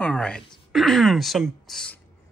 All right. Some,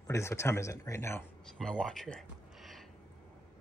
what is, what time is it right now? On my watch here.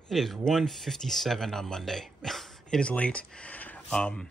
It is 1.57 on Monday. it is late. Um,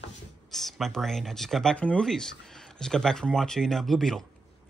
it's my brain. I just got back from the movies. I just got back from watching uh, Blue Beetle.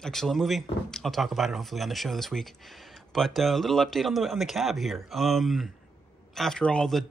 Excellent movie. I'll talk about it hopefully on the show this week. But a uh, little update on the on the cab here. Um, after all the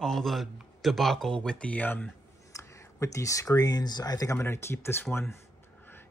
all the debacle with the um, with these screens, I think I'm gonna keep this one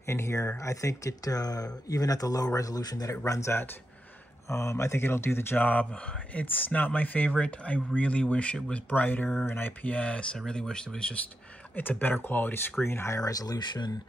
in here. I think it, uh, even at the low resolution that it runs at, um, I think it'll do the job. It's not my favorite. I really wish it was brighter and IPS. I really wish it was just, it's a better quality screen, higher resolution.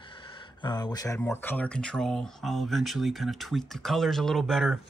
Uh, wish I had more color control. I'll eventually kind of tweak the colors a little better.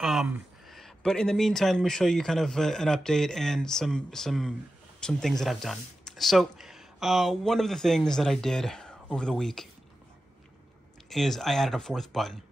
Um, but in the meantime, let me show you kind of a, an update and some some some things that I've done. So uh, one of the things that I did over the week is I added a fourth button.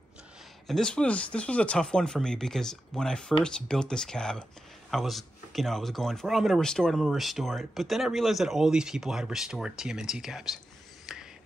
And this was this was a tough one for me because when I first built this cab, I was you know I was going for oh, I'm gonna restore it I'm gonna restore it, but then I realized that all these people had restored TMNT cabs,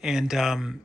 and um,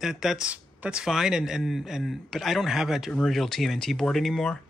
that that's that's fine and and and but I don't have an original TMNT board anymore,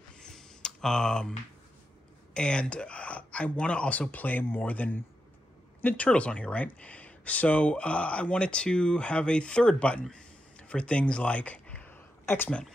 um, and uh, I want to also play more than the turtles on here, right? So uh, I wanted to have a third button for things like X Men,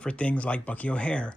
for things like Bucky O'Hare,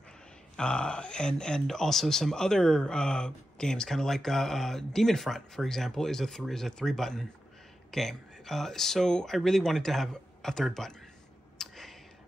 uh, and and also some other uh, games, kind of like uh, uh, Demon Front, for example, is a th- is a three button game. Uh, so I really wanted to have a third button.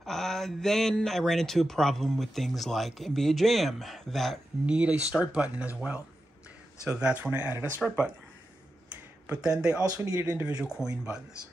Uh, then I ran into a problem with things like NBA Jam that need a start button as well. So that's when I added a start button. But then they also needed individual coin buttons.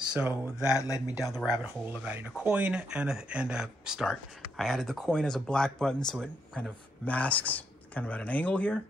So that led me down the rabbit hole of adding a coin and a, and a start. I added the coin as a black button so it kind of masks kind of at an angle here.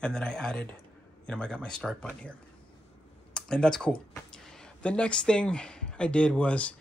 And then I added, you know, I got my start button here. And that's cool. The next thing I did was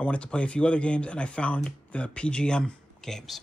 I wanted to play a few other games and I found the PGM games.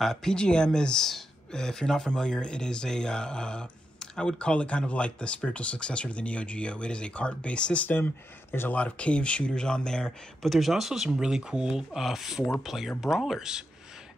Uh, PGM is, if you're not familiar, it is a uh, uh, I would call it kind of like the spiritual successor to the Neo Geo. It is a cart-based system. There's a lot of cave shooters on there, but there's also some really cool uh, four-player brawlers,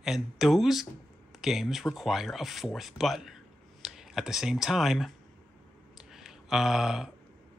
and those games require a fourth button. At the same time, uh,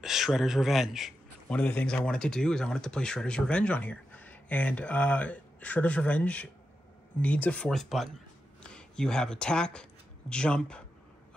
Shredder's Revenge. One of the things I wanted to do is I wanted to play Shredder's Revenge on here, and uh, Shredder's Revenge needs a fourth button. You have attack, jump,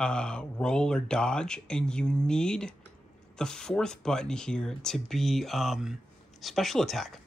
uh, roll or dodge, and you need the fourth button here to be um, special attack.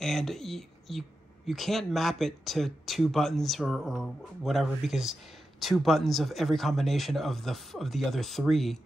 And you, you, you can't map it to two buttons or, or whatever because two buttons of every combination of the of the other three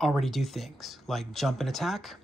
already do things like jump and attack.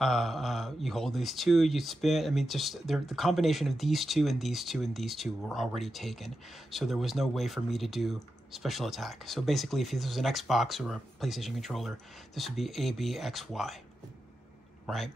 Uh, uh, you hold these two, you spin. I mean, just the combination of these two and these two and these two were already taken. So there was no way for me to do special attack. So basically, if this was an Xbox or a PlayStation controller, this would be A, B, X, Y, right?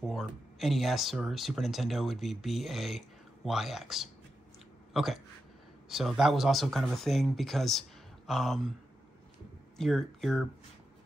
Or NES or Super Nintendo would be B, A, Y, X. Okay, so that was also kind of a thing because um, you're you're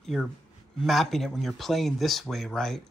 you're mapping it when you're playing this way, right?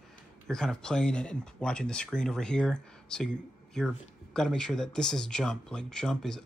You're kind of playing and watching the screen over here. So you you're got to make sure that this is jump, like jump is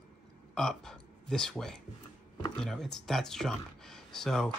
up this way, you know, it's that's jump. So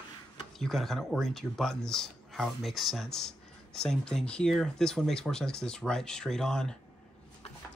you got to kind of orient your buttons how it makes sense. Same thing here. This one makes more sense because it's right straight on.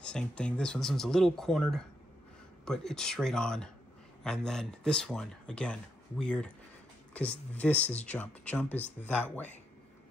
Same thing. This one, this one's a little cornered, but it's straight on. And then this one, again, weird because this is jump. Jump is that way,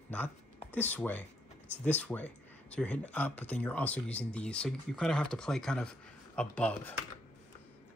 not this way. It's this way. So you're hitting up, but then you're also using these. So you, you kind of have to play kind of above.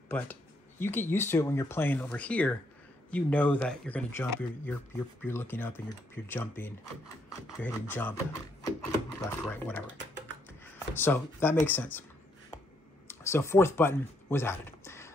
But you get used to it when you're playing over here. You know that you're going to jump. You're, you're, you're, you're looking up and you're, you're jumping. You're hitting jump, left, right, whatever. So that makes sense. So fourth button was added.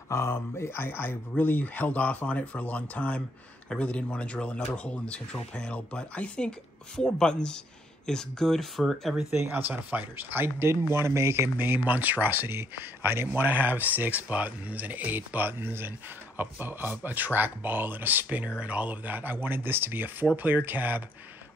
Um, I, I really held off on it for a long time. I really didn't want to drill another hole in this control panel, but I think four buttons is good for everything outside of fighters. I didn't want to make a MAME monstrosity. I didn't want to have six buttons and eight buttons and a, a, a track ball and a spinner and all of that. I wanted this to be a four player cab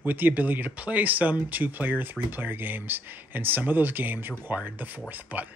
with the ability to play some two-player, three-player games, and some of those games required the fourth button.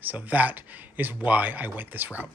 So that is why I went this route.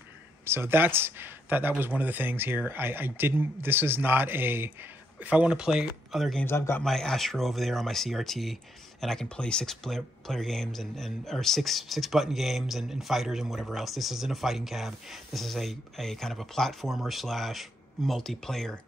So that's that. That was one of the things here. I, I didn't. This is not a. If I want to play other games, I've got my Astro over there on my CRT, and I can play six player, player games and, and or six six button games and, and fighters and whatever else. This isn't a fighting cab. This is a a kind of a platformer slash multiplayer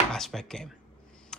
aspect game.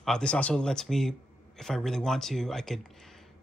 Uh, this also lets me, if I really want to, I could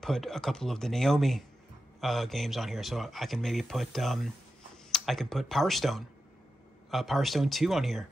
put a couple of the Naomi uh, games on here. So I can maybe put um, I can put Power Stone, uh, Power Stone Two on here,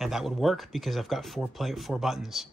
and that would work because I've got four play four buttons,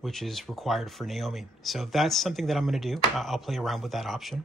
which is required for Naomi. So that's something that I'm going to do. I'll play around with that option,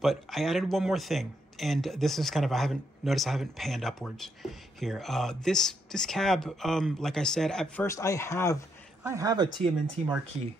but I added one more thing, and this is kind of I haven't noticed I haven't panned upwards here. Uh, this this cab, um, like I said at first, I have I have a TMNT marquee.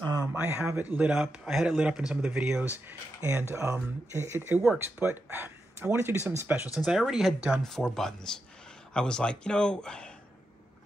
Um, I have it lit up. I had it lit up in some of the videos, and um, it, it works. But I wanted to do something special since I already had done four buttons. I was like, you know,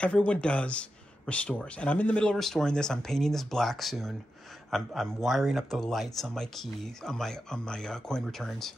everyone does restores, and I'm in the middle of restoring this. I'm painting this black soon. I'm, I'm wiring up the lights on my keys on my on my uh, coin returns.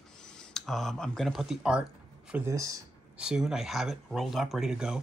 Um, I'm gonna put the art for this soon. I have it rolled up, ready to go.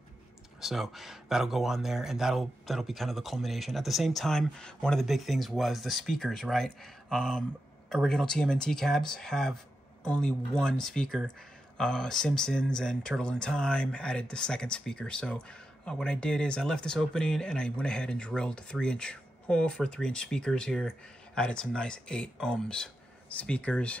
So that'll go on there and that'll that'll be kind of the culmination. At the same time, one of the big things was the speakers, right? Um, original TMNT cabs have only one speaker. Uh, Simpsons and Turtle in Time added the second speaker. So uh, what I did is I left this opening and I went ahead and drilled three inch hole for three inch speakers here. Added some nice eight ohms speakers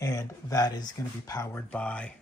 and that is going to be powered by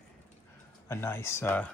a nice uh,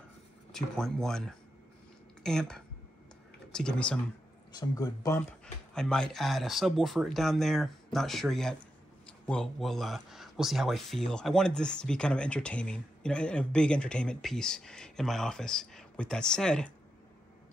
2.1 amp to give me some some good bump. I might add a subwoofer down there. Not sure yet. We'll we'll uh, we'll see how I feel. I wanted this to be kind of entertaining, you know, a big entertainment piece in my office. With that said,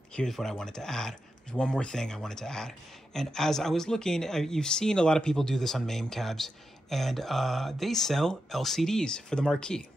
here's what I wanted to add. There's one more thing I wanted to add. And as I was looking, uh, you've seen a lot of people do this on MAME cabs, and uh, they sell LCDs for the marquee.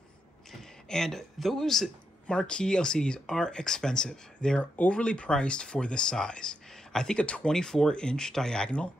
And those marquee LCDs are expensive. They're overly priced for the size. I think a 24 inch diagonal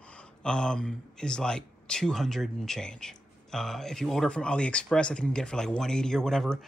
um, is like 200 and change. Uh, if you order from AliExpress, I think you can get it for like 180 or whatever.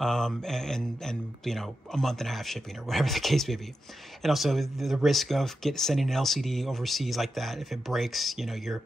Um, and, and, you know, a month and a half shipping or whatever the case may be. And also the, the risk of get sending an LCD overseas like that, if it breaks, you know, you're,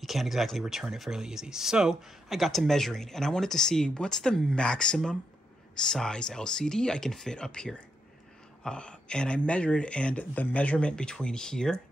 you can't exactly return it fairly easy. So I got to measuring and I wanted to see what's the maximum size LCD I can fit up here. Uh, and I measured, and the measurement between here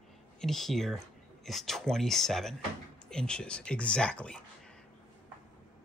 and here is 27 inches exactly,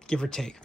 give or take.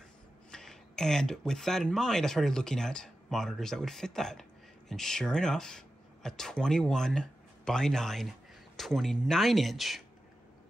And with that in mind, I started looking at monitors that would fit that. And sure enough, a 21 by 9, 29 inch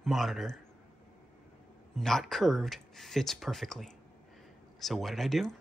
monitor, not curved, fits perfectly. So what did I do?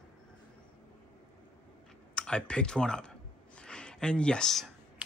I picked one up. And yes,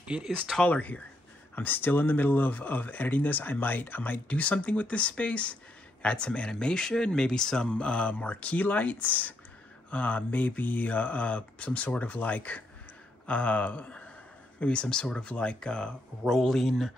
it is taller here. I'm still in the middle of, of editing this. I might I might do something with this space, add some animation, maybe some uh, marquee lights, uh, maybe uh, uh some sort of like uh, maybe some sort of like uh, rolling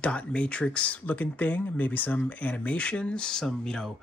dot matrix looking thing. Maybe some animations, some you know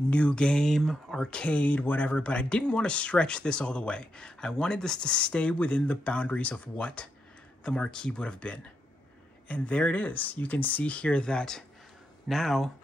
new game, arcade, whatever, but I didn't want to stretch this all the way. I wanted this to stay within the boundaries of what the marquee would have been. And there it is. You can see here that now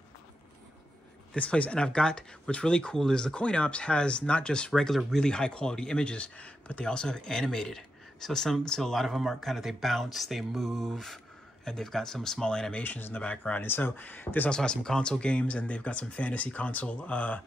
this place, and I've got, what's really cool is the Coin Ops has not just regular, really high quality images, but they also have animated. So some, so a lot of them are kind of, they bounce, they move, and they've got some small animations in the background. And so this also has some console games, and they've got some fantasy console, uh,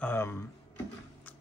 um,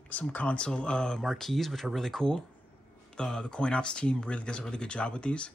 some console uh, marquees, which are really cool. The the Coin Ops team really does a really good job with these.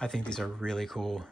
I think these are really cool.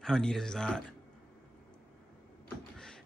How neat is that?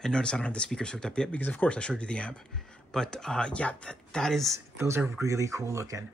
And notice I don't have the speakers hooked up yet because of course I showed you the amp. But uh, yeah, that, that is, those are really cool looking.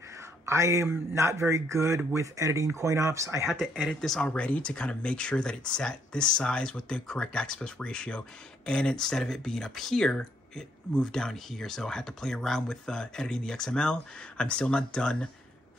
I am not very good with editing coin ops. I had to edit this already to kind of make sure that it sat this size with the correct aspect ratio. And instead of it being up here, it moved down here. So I had to play around with uh, editing the XML. I'm still not done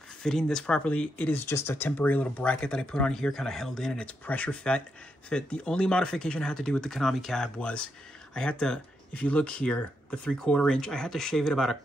fitting this properly. It is just a temporary little bracket that I put on here, kind of held in, and it's pressure fit. fit. The only modification I had to do with the Konami cab was I had to, if you look here, the three quarter inch, I had to shave it about a,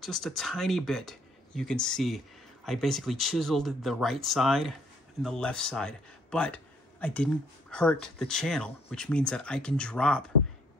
just a tiny bit. You can see I basically chiseled the right side and the left side, but I didn't hurt the channel, which means that I can drop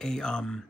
a, um,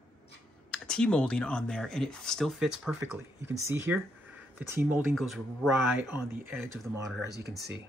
T-molding on there and it still fits perfectly. You can see here, the T-molding goes right on the edge of the monitor, as you can see.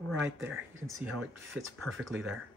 Right there. You can see how it fits perfectly there.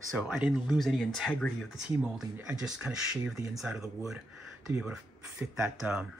So I didn't lose any integrity of the T-molding. I just kind of shaved the inside of the wood to be able to fit that um,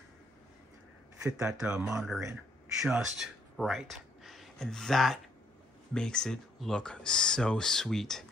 fit that uh, monitor in just right. And that makes it look so sweet.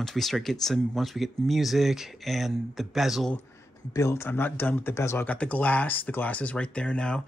Once we start get some, once we get music and the bezel built, I'm not done with the bezel. I've got the glass. The glass is right there now.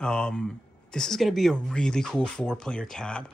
Um, this is going to be a really cool four player cab.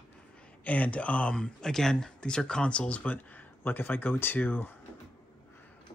And um, again, these are consoles, but like if I go to,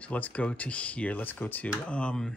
so let's go to here. Let's go to, um,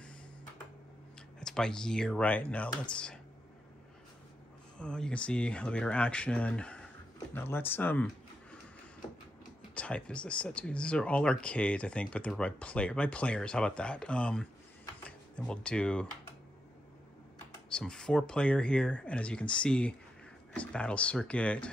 that's by year right now. Let's, uh, you can see elevator action. Now let's, um, type is this set to? These are all arcades, I think, but they're by player, by players. How about that? Um, then we'll do some four player here. And as you can see, there's Battle Circuit,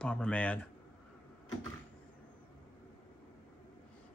Bomberman,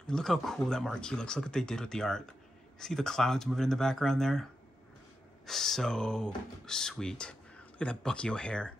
And look how cool that marquee looks. Look what they did with the art. See the clouds moving in the background there? So sweet. Look at that Bucky O'Hare.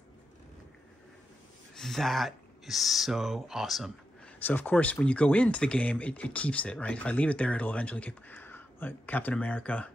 That is so awesome. So of course, when you go into the game, it, it keeps it, right? If I leave it there, it'll eventually keep, like Captain America.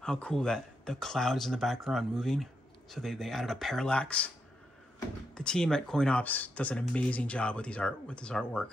How cool that the clouds in the background moving. So they, they added a parallax. The team at CoinOps does an amazing job with these art with this artwork.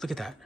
Look at that.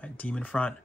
That demon front.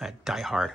That Die Hard.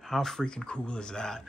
How freaking cool is that?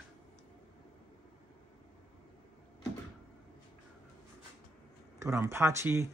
Put Pachi,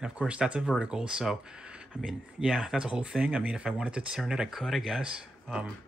And of course, that's a vertical, so I mean, yeah, that's a whole thing. I mean, if I wanted to turn it, I could, I guess. Um,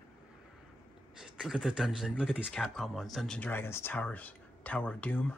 look at the dungeon. Look at these Capcom ones. Dungeon Dragons, Towers, Tower of Doom.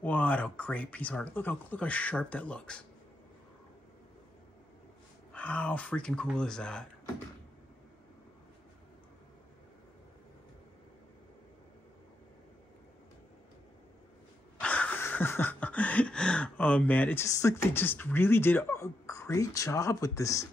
What a great piece of art. Look how, look how sharp that looks. How freaking cool is that? oh man, it just like they just really did a great job with this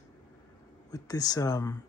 with this um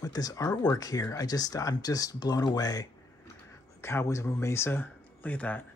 with this artwork here. I just I'm just blown away. Cowboys of Mesa. Look at that.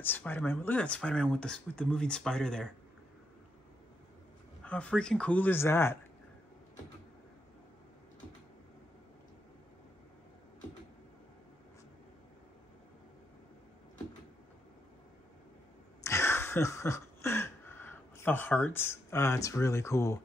That Spider-Man. Look at that Spider-Man with the with the moving spider there. How freaking cool is that? the hearts. Uh, it's really cool.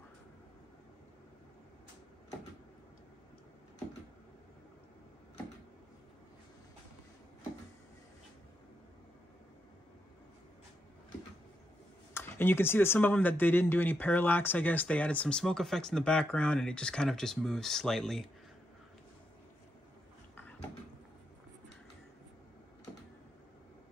And you can see that some of them that they didn't do any parallax, I guess. They added some smoke effects in the background and it just kind of just moves slightly.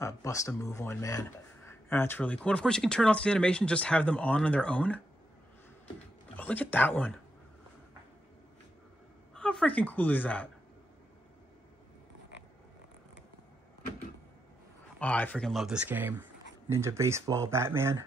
uh, bust a move one, man. That's really cool. And of course, you can turn off the animation, just have them on on their own. Oh, look at that one. How freaking cool is that? Oh, I freaking love this game. Ninja Baseball Batman.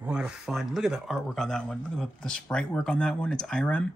What a fun. Look at the artwork on that one. Look at the, the sprite work on that one. It's Irem.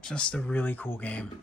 Just a really cool game.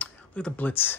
Look at the Blitz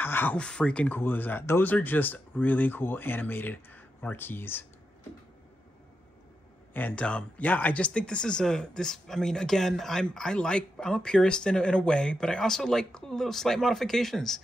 How freaking cool is that? Those are just really cool animated marquees. And um, yeah, I just think this is a this. I mean, again, I'm I like I'm a purist in a, in a way, but I also like little slight modifications.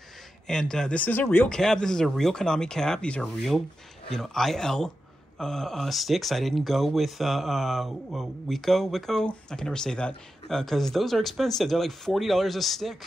And uh, this is a real cab. This is a real Konami cab. These are real, you know, IL uh, uh, sticks. I didn't go with uh, uh, Wico Wico. I can never say that because uh, those are expensive. They're like forty dollars a stick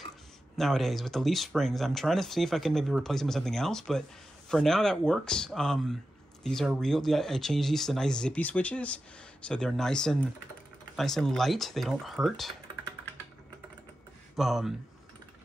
nowadays with the leaf springs. I'm trying to see if I can maybe replace them with something else, but for now that works. Um, these are real. I changed these to nice zippy switches, so they're nice and nice and light. They don't hurt. Um,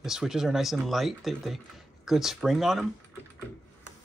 the switches are nice and light. They, they good spring on them,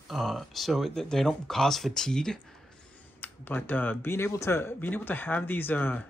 uh, so they don't cause fatigue. But uh, being able to being able to have these uh,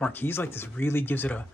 marquees like this really gives it a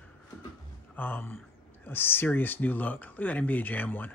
um, a serious new look. Look at that NBA Jam one.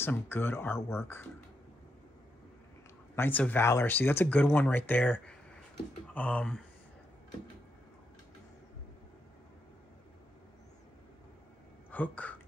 Some good artwork. Knights of Valor. See, that's a good one right there. Um, hook,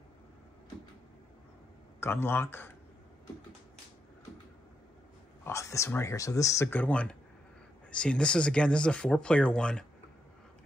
gunlock. Oh, this one right here. So this is a good one. See, and this is again, this is a four-player one,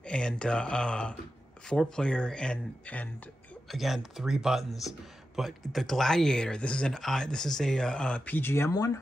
and uh, uh, four-player and and again three buttons. But the Gladiator, this is an uh, this is a, a, uh, PGM one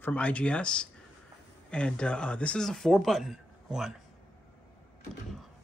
from IGS, and uh, uh, this is a four-button one.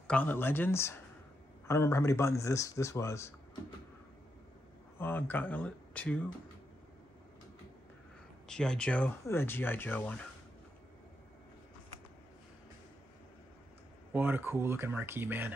Gauntlet Legends. I don't remember how many buttons this this was. Uh, Gauntlet 2. G.I. Joe. The G.I. Joe one. What a cool looking marquee, man.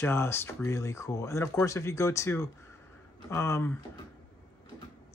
Just really cool. And then of course, if you go to, um,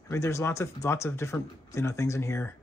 I mean, there's lots of, lots of different, you know, things in here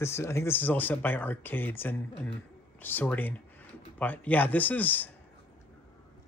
this I think this is all set by arcades and, and sorting. But yeah, this is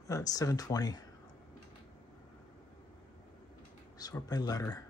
uh, 720. Sort by letter.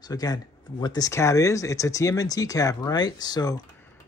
So again, what this cab is, it's a TMNT cab, right? So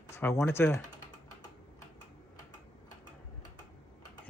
if I wanted to,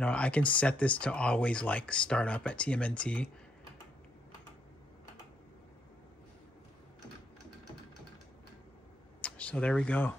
you know, I can set this to always like start up at TMNT. So there we go.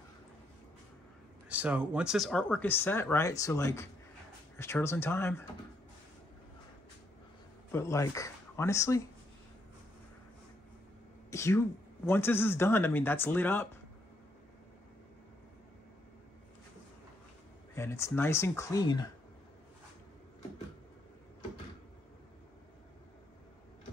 So once this artwork is set, right? So like, there's Turtles in Time. But like, honestly, you, once this is done, I mean, that's lit up. And it's nice and clean.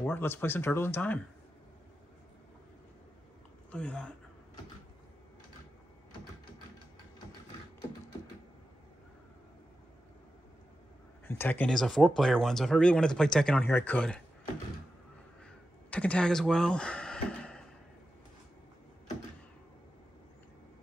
Or let's play some Turtles in Time. Look at that. And Tekken is a four-player one, so if I really wanted to play Tekken on here, I could. Tekken Tag as well.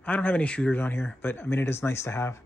I don't have any shooters on here, but I mean, it is nice to have.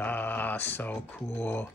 Just so cool.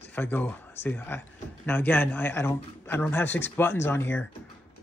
If I go, see, I, now again, I, I don't, I don't have six buttons on here,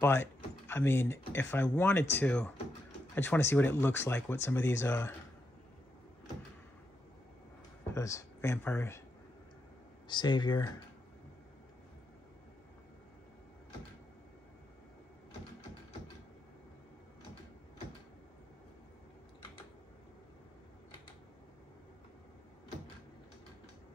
but I mean, if I wanted to, I just want to see what it looks like, what some of these, uh, those vampire savior.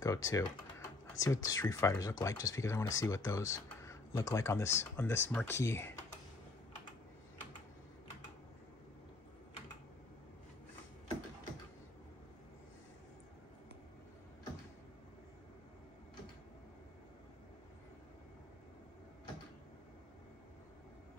Go to, let's see what the Street Fighters look like, just because I want to see what those look like on this, on this marquee.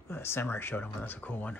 Uh, Samurai Shodown one. That's a cool one.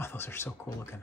Oh, those are so cool looking.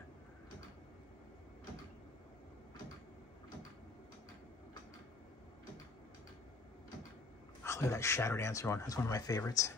Oh, look at that Shadow Dancer one. That's one of my favorites.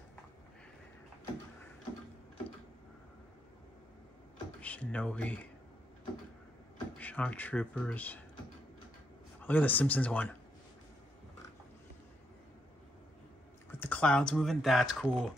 Shinobi. Shock Troopers. Look at the Simpsons one. With the clouds moving, that's cool.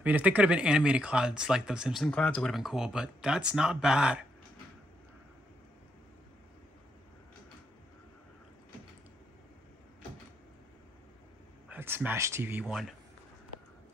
I mean, if they could have been animated clouds like the Simpson clouds, it would have been cool, but that's not bad. That Smash TV one.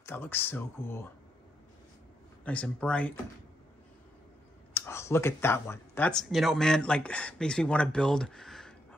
That looks so cool. Nice and bright. Oh, look at that one. That's, you know, man, like, makes me want to build,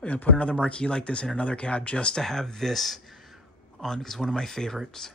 you know, put another marquee like this in another cab just to have this on, because one of my favorites.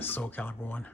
Soul Calibur one.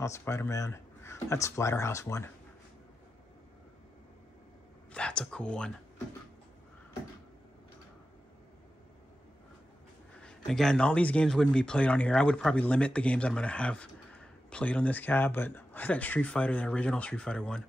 Not Spider-Man. That's Splatterhouse one. That's a cool one. Again, all these games wouldn't be played on here. I would probably limit the games I'm going to have played on this cab, but that Street Fighter, the original Street Fighter one.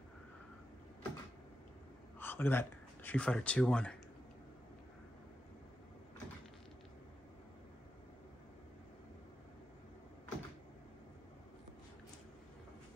Look at that Street Fighter 2 one.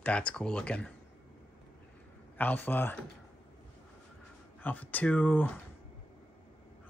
That's cool looking. Alpha. Alpha 2.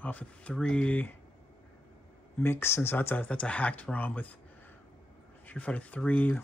Alpha 3. Mix, and so that's a that's a hacked ROM with Street Fighter 3.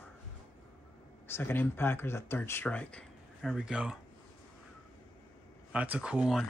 Second impact, or is that third strike? There we go. That's a cool one.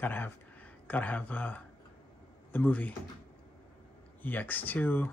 Gotta have, gotta have uh, the movie. EX2.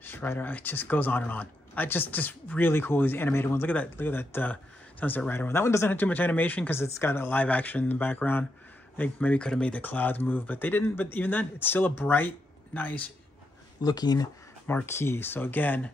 Strider. It just goes on and on. I just just really cool these animated ones. Look at that. Look at that uh, Sunset Rider one. That one doesn't have too much animation because it's got a live action in the background. I think maybe could have made the clouds move, but they didn't. But even then, it's still a bright, nice looking marquee. So again,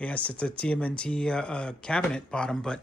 yes, it's a TMNT uh, uh, cabinet bottom, but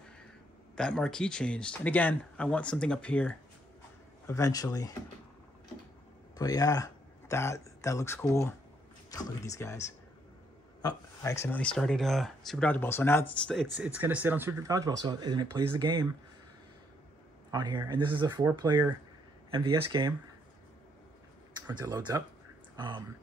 that marquee changed. And again, I want something up here eventually. But yeah, that that looks cool. Look at these guys. Oh, I accidentally started uh, Super Dodgeball. So now it's it's it's gonna sit on Super Dodgeball. So and it plays the game on here. And this is a four-player MVS game. Once it loads up, um,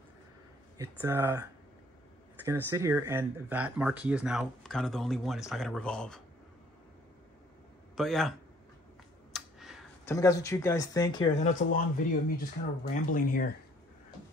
it uh, it's gonna sit here, and that marquee is now kind of the only one. It's not gonna revolve. But yeah, tell me guys what you guys think here. I know it's a long video of me just kind of rambling here,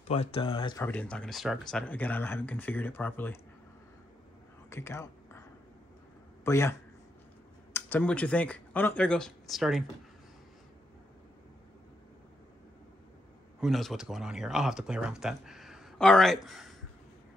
but uh, it's probably not going to start because again I haven't configured it properly. I'll kick out. But yeah, tell me what you think. Oh no, there it goes. It's starting. Who knows what's going on here? I'll have to play around with that. All right,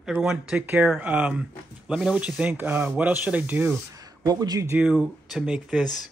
everyone, take care. Um, let me know what you think. Uh, what else should I do? What would you do to make this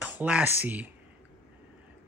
classy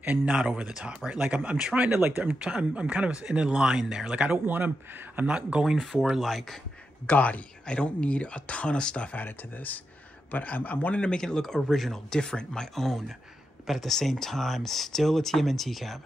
and not over the top, right? Like I'm, I'm trying to like, I'm, I'm, I'm kind of in a line there. Like I don't want to, I'm not going for like gaudy. I don't need a ton of stuff added to this, but I'm, I'm wanting to make it look original, different, my own, but at the same time, still a TMNT cab.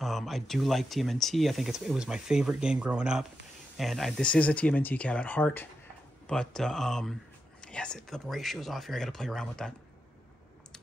Um, I do like TMNT. I think it's, it was my favorite game growing up, and I, this is a TMNT cab at heart, but uh, um, yes, it, the ratio's off here. I got to play around with that.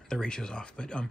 The ratio's off, but um,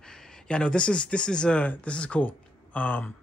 yeah, no, this is this is uh this is cool, um,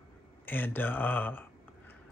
and uh, uh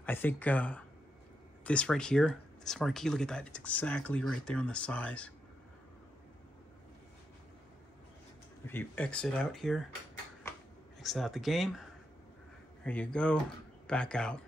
I think uh, this right here, this marquee. Look at that; it's exactly right there on the size. If you exit out here, exit out the game. There you go. Back out.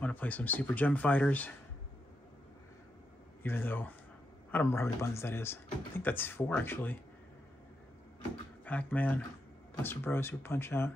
Want to play some Super Gem Fighters, even though I don't remember how many buttons that is. I think that's four, actually. Pac-Man, Buster Bros, Super Punch-Out,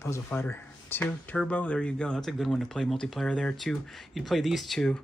Puzzle Fighter 2, Turbo, there you go. That's a good one to play multiplayer there, too. You play these two.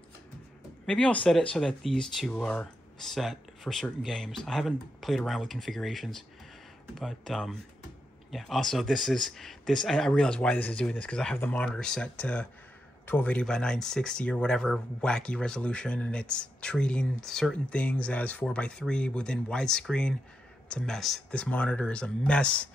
Maybe I'll set it so that these two are set for certain games. I haven't played around with configurations, but um, yeah. Also, this is, this. I, I realize why this is doing this, because I have the monitor set to 1280 by 960 or whatever wacky resolution and it's treating certain things as 4 by 3 within widescreen. It's a mess. This monitor is a mess.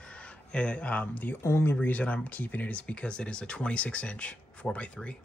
It, um, the only reason i'm keeping it is because it is a 26 inch 4 by 3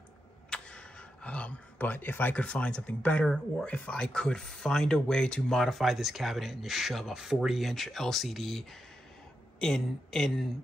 um, but if i could find something better or if i could find a way to modify this cabinet and shove a 40 inch lcd in in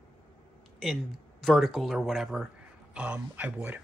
in vertical or whatever um, i would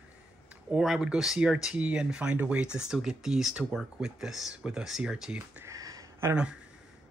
or I would go CRT and find a way to still get these to work with this, with a CRT. I don't know.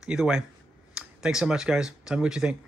Either way. Thanks so much, guys. Tell me what you think.